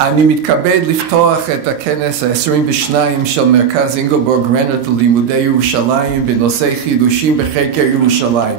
אני מתכבד לפתוח את הכנס ה-22 של מרכז אינגלבורג רנט ללימודי ירושלים בנושא חידושים בחקר ירושלים.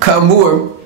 כאמור,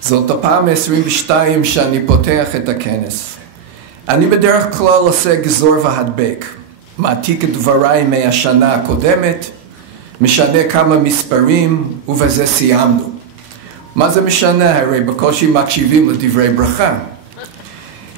זאת הפעם ה-22 שאני פותח את הכנס. אני בדרך כלל עושה גזור והדבק, מעתיק את דבריי מהשנה הקודמת, משנה כמה מספרים, ובזה סיימנו. מה זה משנה? הרי בקושי מקשיבים לדברי ברכה.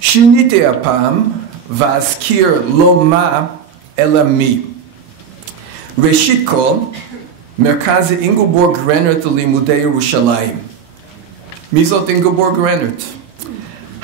שיניתי הפעם, ואזכיר לא מה, אלא מי. ראשית כל, מרכז אינגלבורג רנרט ללימודי ירושלים. מי זאת אינגלבורג רנרט?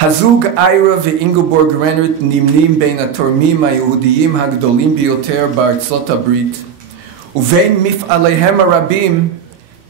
הזוג איירה ואינגלבורג רנרט נמנים בין התורמים היהודיים הגדולים ביותר בארצות הברית, ובין מפעליהם הרבים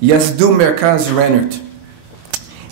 יסדו מרכז רנרט.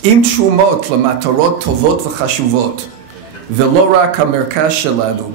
עם תשומות למטרות טובות וחשובות, ולא רק המרכז שלנו,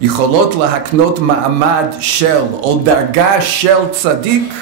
יכולות להקנות מעמד של או דרגה של צדיק,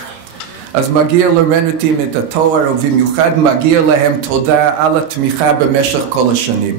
אז מגיע לרנטים את התואר, ובמיוחד מגיע להם תודה על התמיכה במשך כל השנים.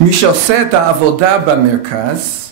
מי שעושה את העבודה במרכז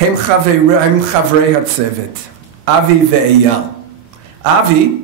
הם חברי, הם חברי הצוות, אבי ואייל. אבי,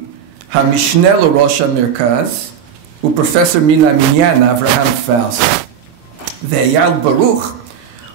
המשנה לראש המרכז, הוא פרופסור מן המניין אברהם פאוס. ואייל ברוך,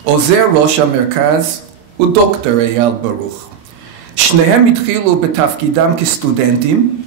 עוזר ראש המרכז, הוא דוקטור אייל ברוך. שניהם התחילו בתפקידם כסטודנטים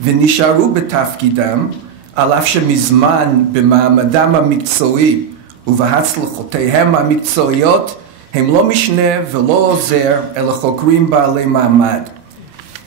ונשארו בתפקידם על אף שמזמן במעמדם המקצועי ובהצלחותיהם המקצועיות הם לא משנה ולא עוזר אלא חוקרים בעלי מעמד.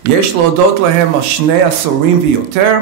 יש להודות להם על שני עשורים ויותר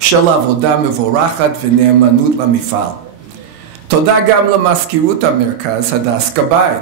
של עבודה מבורכת ונאמנות למפעל. תודה גם למזכירות המרכז, הדס גבאי.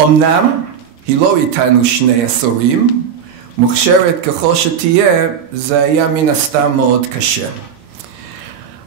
אמנם היא לא איתנו שני עשורים, מוכשרת ככל שתהיה, זה היה מן הסתם מאוד קשה.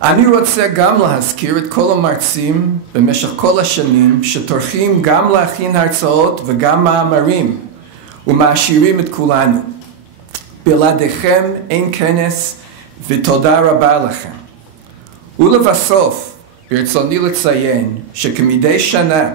אני רוצה גם להזכיר את כל המרצים במשך כל השנים שטורחים גם להכין הרצאות וגם מאמרים ומעשירים את כולנו. בלעדיכם אין כנס ותודה רבה לכם. ולבסוף, ברצוני לציין שכמדי שנה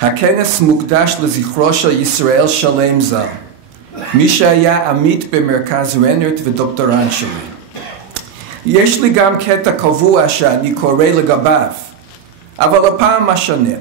הכנס מוקדש לזכרו של ישראל שלם ז"ל, מי שהיה עמית במרכז רנרט ודוקטורנט שלי. יש לי גם קטע קבוע שאני קורא לגביו, אבל הפעם משנה.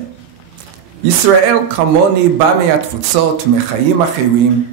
ישראל כמוני בא מהתפוצות, מחיים אחרים,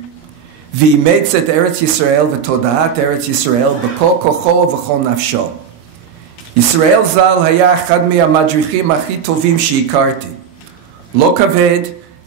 ואימץ את ארץ ישראל ותודעת ארץ ישראל בכל כוחו ובכל נפשו. ישראל ז"ל היה אחד מהמדריכים הכי טובים שהכרתי. לא כבד,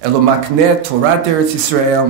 אלא מקנה תורת ארץ ישראל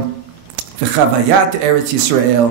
וחוויית ארץ ישראל,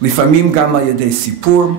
לפעמים גם על ידי סיפור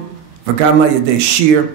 וגם על ידי שיר,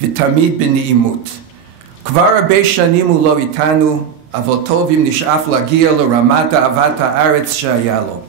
ותמיד בנעימות. כבר הרבה שנים הוא לא איתנו, אבל טוב אם נשאף להגיע לרמת אהבת הארץ שהיה לו.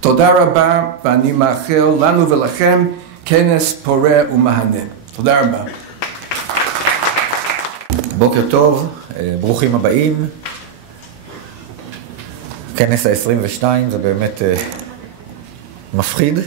תודה רבה, ואני מאחל לנו ולכם כנס פורה ומהנה. תודה רבה. בוקר טוב, ברוכים הבאים. כנס ה-22 זה באמת uh, מפחיד.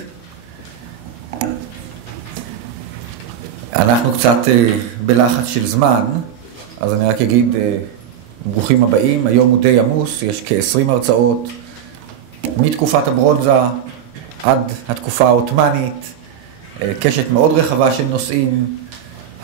אנחנו קצת uh, בלחץ של זמן, אז אני רק אגיד, ברוכים הבאים, היום הוא די עמוס, יש כ-20 הרצאות מתקופת הברונזה עד התקופה העות'מאנית, קשת מאוד רחבה של נושאים.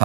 uh,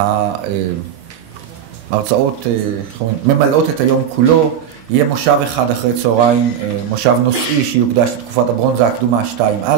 ממלאות את היום כולו. יהיה מושב אחד אחרי צהריים, מושב נושאי שיוקדש לתקופת הברונזה הקדומה 2א,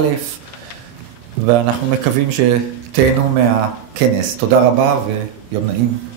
ואנחנו מקווים שתהנו מהכנס. תודה רבה ויום נעים.